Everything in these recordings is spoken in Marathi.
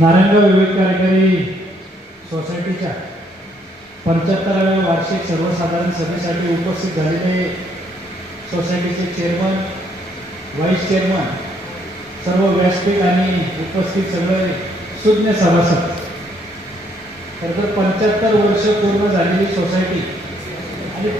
नारायणगाव विवेक कार्यकारी सोसायटीच्या पंच्याहत्तराव्या वार्षिक सर्वसाधारण सभेसाठी उपस्थित झालेले सोसायटीचे चेअरमन व्हाईस चेअरमन सर्व व्यासपीठ आणि उपस्थित सगळे सुज्ञ सभासद. खर तर पंच्याहत्तर वर्ष पूर्ण झालेली सोसायटी आणि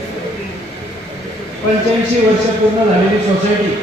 पंच्याऐंशी वर्ष पूर्ण झालेली सोसायटी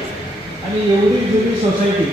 आणि एवढी जुनी सोसायटी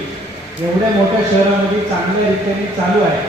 एवढ्या मोठ्या शहरामध्ये चांगल्या रीतीने चालू आहे.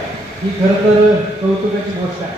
ही खरं तर कौतुकाची गोष्ट आहे.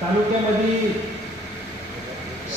तालुक्यामध्ये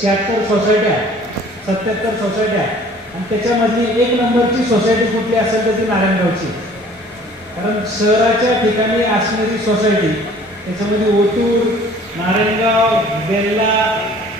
शहात्तर सोसायट्या सत्याहत्तर सोसायट्या आणि त्याच्यामधली एक नंबरची सोसायटी कुठली असेल तर ती नारायणगावची. कारण शहराच्या ठिकाणी असणारी सोसायटी त्याच्यामध्ये ओतूर नारायणगाव बेल्ला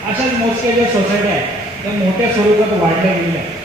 अशाच मोजक्या ज्या सोसायट्या आहेत त्या मोठ्या स्वरूपात वाढल्या गेल्या. आहेत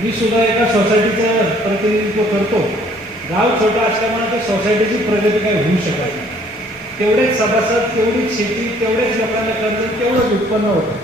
मी सुद्धा एका सोसायटीचं प्रतिनिधित्व करतो. गाव छोटं असल्यामुळे त्या सोसायटीची प्रगती काही होऊ शकत नाही. तेवढेच सभासद तेवढीच शेती तेवढेच लोकांना कर्ज तेवढंच उत्पन्न होतं.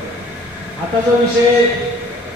आता जो विषय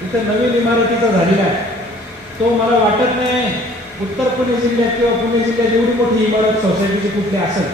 इथं नवीन इमारतीचा झालेला आहे तो मला वाटत नाही उत्तर पुणे जिल्ह्यात किंवा पुणे जिल्ह्यात एवढी मोठी इमारत सोसायटीची कुठली असेल.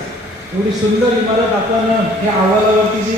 एवढी सुंदर इमारत आपण ह्या अहवालावरती जी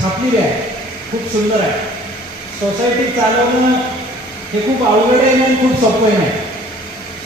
छापलेली आहे खूप सुंदर आहे. सोसायटी चालवणं हे खूप अवघड आहे नाही खूप सोपं आहे. नाही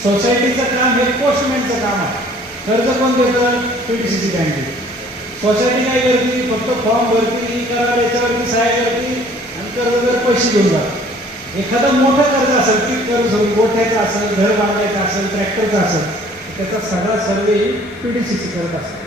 सोसायटीचं काम हे पोस्टमॅनचं काम आहे. कर्ज कोण देतं? पी डी सी सी बँकेत सोसायटी काय करते? फक्त फॉर्म भरती ही करा याच्यावरती सहाय्य करते आणि कर्जदार पैसे घेऊन जातात. एखादं मोठं कर्ज असेल पीक कर्ज गोठ्याचं असेल घर बांधायचं असेल ट्रॅक्टरचं असेल त्याचा सगळा survey P D C C करत असतो.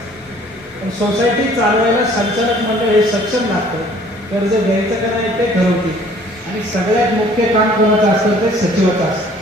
पण सोसायटी चालवायला संचालक मंडळ हे सक्षम लागतं. कर्ज घ्यायचं का नाही ते ठरवते आणि सगळ्यात मुख्य काम कोणाचं असतं ते सचिवाचं असतं.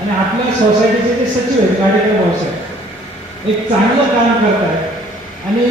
आणि आपल्या सोसायटीचे जे सचिव आहेत गाडेकर भाऊसाहेब एक चांगलं काम करतायत. आणि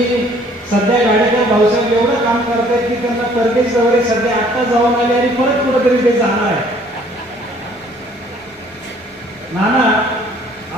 सध्या गाडेकर भाऊसाहेब एवढं काम करतायत की त्यांना परदेश दौरे सध्या आत्ता जाऊन आले आणि परत कुठेतरी ते जाणार आहे नाना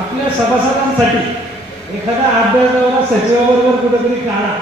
आपल्या सभासदांसाठी एखादा अभ्यास दौरा सचिवाबरोबर कुठेतरी काढा.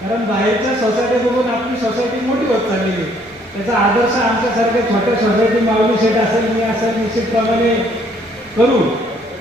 कारण बाहेरच्या सोसायटी बघून आपली सोसायटी मोठी होत चाललेली आहे. त्याचा आदर्श आमच्यासारख्या छोट्या सोसायटी माऊली शेट असेल मी असेल निश्चितप्रमाणे करू.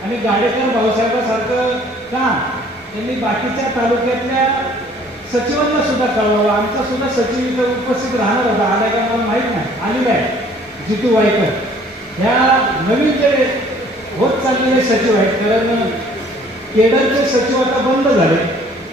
आणि गाडेकर भाऊसाहेबासारखं का? त्यांनी बाकीच्या तालुक्यातल्या सचिवांना सुद्धा कळवावं. आमचा सुद्धा सचिव इथं उपस्थित राहणार होता. आला का मला माहीत नाही. आलेला आहे जितू वायकर. ह्या नवीन जे होत चाललेले सचिव आहेत कारण केडरचे सचिव आता बंद झाले.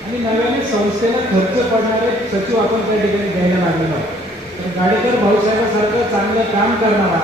आणि नव्याने संस्थेला खर्च पडणारे सचिव आपण त्या ठिकाणी घ्यायला लागलेलो आहोत. गाडीकर भाऊसाहेबासारखं चांगलं काम करणारा.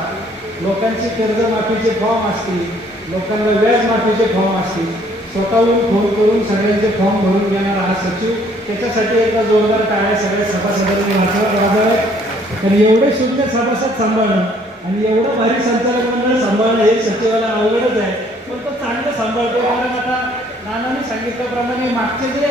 लोकांची कर्जमाफीचे फॉर्म असतील लोकांना व्याज माफीचे फॉर्म असतील स्वतःहून फोन करून सगळ्यांचे फॉर्म भरून घेणारा हा सचिव त्याच्यासाठी एकदा जोरदार टाळ्या सगळ्या सभासदांनी वाचवा वाजवाव्यात तर एवढे शून्य सभासद सांभाळणं आणि एवढं भारी संचालक मंडळ सांभाळणं हे सचिवाला अवघडच आहे. पण तो चांगलं सांभाळतो. कारण आता नानाने सांगितल्याप्रमाणे मागचे जे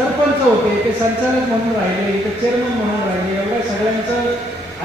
सरपंच होते ते संचालक म्हणून राहिले ते चेअरमन म्हणून राहिले एवढ्या सगळ्यांचं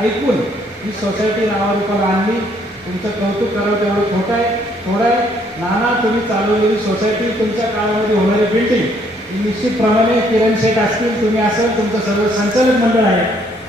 ऐकून ही सोसायटी नावारूपाला आणली. तुमचं कौतुक करावं तेवढं छोटं आहे. थोडं आहे. नाना तुम्ही चालवलेली सोसायटी तुमच्या काळामध्ये होणारी बिल्डिंग ही निश्चितप्रमाणे किरण शेठ असतील तुम्ही असाल तुमचं सर्व संचालक मंडळ आहे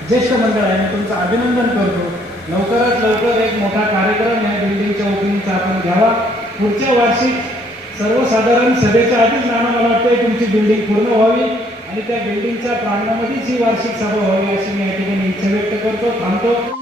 ज्येष्ठ मंडळ आहे मी तुमचं अभिनंदन करतो. लवकरात लवकर एक मोठा कार्यक्रम या बिल्डिंगच्या ओपनिंगचा आपण घ्यावा. पुढच्या वार्षिक सर्वसाधारण सभेच्या आधीच नाना मला वाटतं तुमची बिल्डिंग पूर्ण व्हावी आणि त्या बिल्डिंगच्या प्रांगणामध्येच ही वार्षिक सभा व्हावी अशी मी या ठिकाणी इच्छा व्यक्त करतो थांबतो.